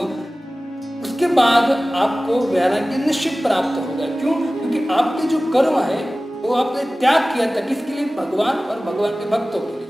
उसके बाद आपको वैराग्य निश्चित प्राप्त होगा। क्यों? क्योंकि आपके जो कर्म है, वो आपने त्याग किया था किसके लिए? भगवान और भगवान के भक्तों के लिए।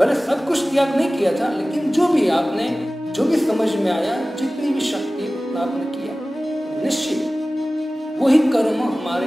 भले सब कुछ त्याग नहीं किया था, लेकिन जो भी आपने, जो भी समझ में आया, जितनी भी शक्ति आपने किया, निश्चित, वही कर्म हमारे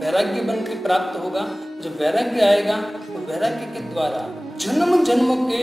वैराग्य बन के प्राप्त होगा। जो वैराग्य आएगा तो वैराग्य के द्वारा जन्म जन्म के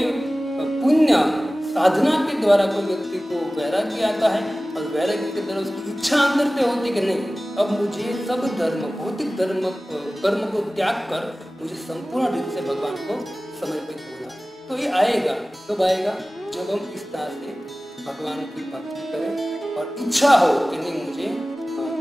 पुण्य साधना के द्वारा कोई व्यक्ति को वैराग्य आता है, और वैराग्य के द्वारा उसकी इच्छा अंदर से होती कि नहीं, अब मुझे सब धर्म, भौतिक धर्म, कर्म को त्याग कर, मुझे संपूर्ण रीति से भगवान को समर्पित होना तो ये आएगा, कब आएगा? जब हम इस तरह से भगवान की भक्ति करें और इच्छा हो कि नहीं मुझे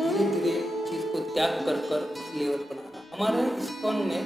धीरे धीरे चीज़ को त्याग कर कर उस लेवल पर आना। हमारे इस्कॉन में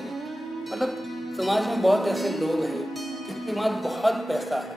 मतलब समाज में बहुत ऐसे लोग हैं जिनके पास बहुत पैसा है।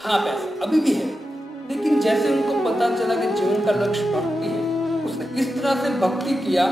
हाँ पैसा अभी भी है, लेकिन जैसे उनको पता चला कि जीवन का लक्ष्य भक्ति है, उसने इस तरह से भक्ति किया,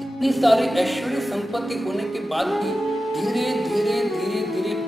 इतनी सारी ऐश्वर्य संपत्ति होने के बाद भी धीरे धीरे धीरे धीरे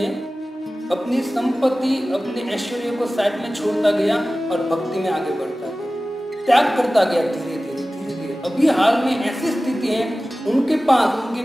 उसने अपनी संपत्ति, अपने ऐश्वर्य को साइड में छोड़ता गया और भक्ति में आगे बढ़ता गया। त्याग करता गया धीरे धीरे धीरे धीरे। अभी हाल में ऐसी स्थिति है, उनके पास, उनके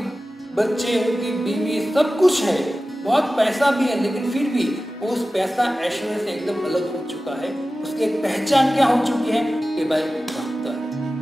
बच्चे, उनकी बीवी सब कुछ है। बहुत पैसा भी है, लेकिन फिर भी उस पैसा, ऐश्वर्य से एकदम अलग हो चुका है। उसकी पहचान क्या हो चुकी है कि भाई भक्त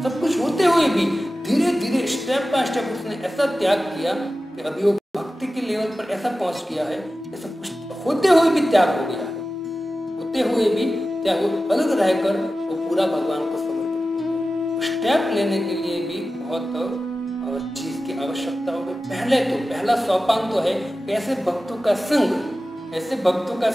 सब कुछ होते हुए भी धीरे धीरे, स्टेप बाय स्टेप उसने ऐसा त्याग किया कि अभी वो भक्ति के लेवल पर ऐसा पहुँच गया है सब कुछ होते हुए भी त्याग हो गया है। होते हुए भी त्याग अलग रहकर वो पूरा भगवान को स्टेप लेने के लिए भी बहुत चीज़ की आवश्यकता होगी पहले तो पहला सोपान तो है ऐसे भक्तों का संग, ऐसे भक्तों का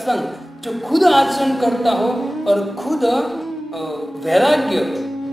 संग जो खुद आचरण करता हो और खुद वैराग्य,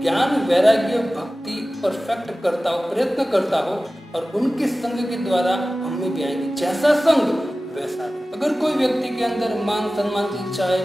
ज्ञान, वैराग्य, भक्ति, परफेक्ट करता हो, प्रयत्न करता हो और उनके संग के द्वारा हम में भी आएँगे। जैसा संग, वैसा। अगर कोई व्यक्ति के अंदर मान सम्मान की इच्छा है,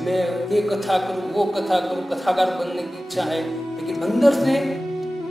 मैं ये कथा करूँ, वो कथा करूँ, कथाकार बनने की इच्छा है, लेकिन अंदर से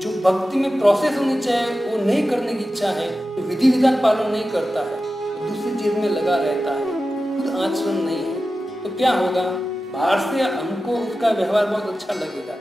जो भक्ति में प्रोसेस होनी चाहिए, वो नहीं करने की इच्छा है तो विधि विधान पालन नहीं करता है तो दूसरी चीज़ में लगा रहता है, खुद आचरण नहीं है तो क्या होगा? बाहर से हमको उसका व्यवहार बहुत अच्छा लगेगा।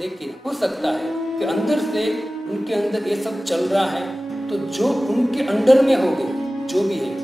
लेकिन हो सकता है कि अंदर से उनके अंदर ये सब चल रहा है तो जो उनके अंडर में हो गए जो भी है,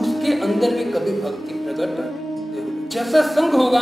उसके अंदर भी कभी भक्ति प्रकट जैसा संग होगा,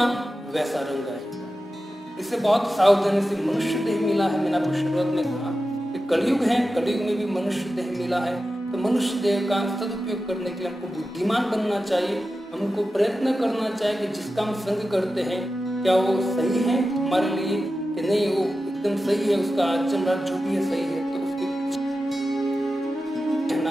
वैसा रंग आएगा। इससे बहुत सावधानी से मनुष्य देह मिला है। मैंने शुरुआत में कहा कि कलयुग है, कलयुग में भी मनुष्य देह मिला है। तो मनुष्य देह का सदुपयोग करने के लिए हमको बुद्धिमान बनना चाहिए। हमको प्रयत्न करना चाहिए कि जिसका हम संग करते हैं, क्या वो सही है हमारे लिए कि नहीं? वो एकदम सही है, उसका आचरण जो भी है सही है।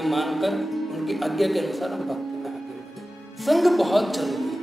मानकर उनकी आज्ञा के अनुसार हम भक्ति में आगे संग बहुत ज़रूरी है।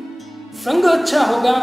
संग अच्छा होगा,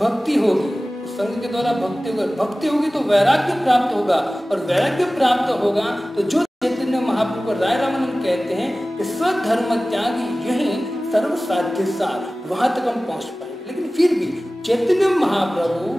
भक्ति होगी। संघ के द्वारा भक्ति होगा, भक्ति होगी तो वैराग्य प्राप्त होगा। और वैराग्य प्राप्त होगा तो जो चैतन्य महाप्रभु को राय रामानंद कहते हैं कि स्वधर्म त्याग यही सर्व साध्य सार, वहाँ तक हम पहुँच पाएँगे। लेकिन फिर भी चैतन्य महाप्रभु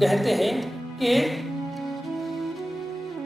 कहते हैं कि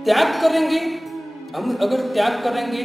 त्याग करेंगे हम अगर त्याग करेंगे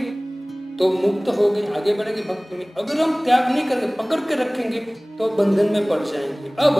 तो मुक्त हो गए, आगे बढ़ेंगे भक्ति में अगर हम त्याग नहीं करेंगे पकड़ के रखेंगे तो बंधन में पड़ जाएँगे। अब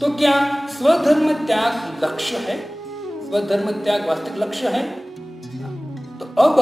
तो क्या स्वधर्म त्याग लक्ष्य है? स्वधर्म त्याग वास्तविक लक्ष्य है? तो अब,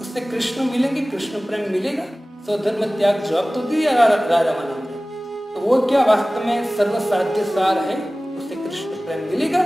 उससे कृष्ण मिलेंगे, कृष्ण प्रेम मिलेगा। स्वधर्म त्याग जवाब तो दिया ने। तो वो क्या वास्तव में सर्वसाध्य सार है? उससे कृष्ण प्रेम मिलेगा।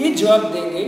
ये जवाब देंगे,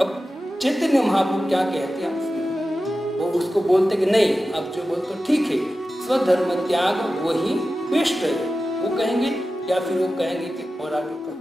अब चैतन्य महाप्रभु क्या कहते हैं वो उसको बोलते कि नहीं आप जो बोलते ठीक है स्वधर्म त्याग वही बेस्ट है। वो कहेंगे या फिर वो कहेंगे कि और आगे कर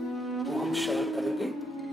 वो हम श्रवण करेंगे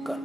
कर।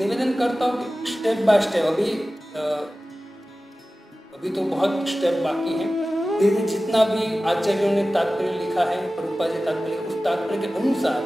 निवेदन करता हूँ कि स्टेप बाय स्टेप अभी आ, अभी तो बहुत स्टेप बाकी है। धीरे जितना भी आचार्यों ने तात्पर्य लिखा है रूपा जी तात्पर्य उस तात्पर्य के अनुसार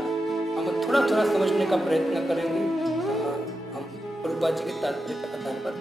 हम थोड़ा थोड़ा समझने का प्रयत्न करेंगे। रूपा जी के तात्पर्य के आधार पर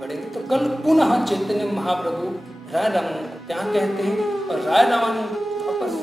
बढ़ेंगे तो कल पुनः चैतन्य महाप्रभु राय रामन को क्या कहते हैं और राय रामन वापस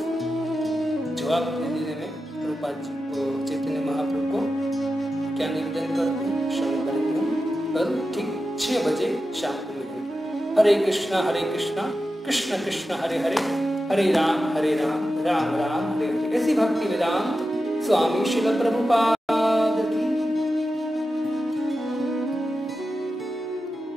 जवाब देने में रूपा जी को चैतन्य महाप्रभु को क्या निवेदन करते हैं श्रवण करेंगे कल ठीक छह बजे शाम को मिलेंगे हरे कृष्णा हरे कृष्णा कृष्ण कृष्ण हरे हरे हरे राम हरे राम राम राम, हरे हरे। ऐसी भक्ति वेदांत, स्वामी शिल प्रभुपा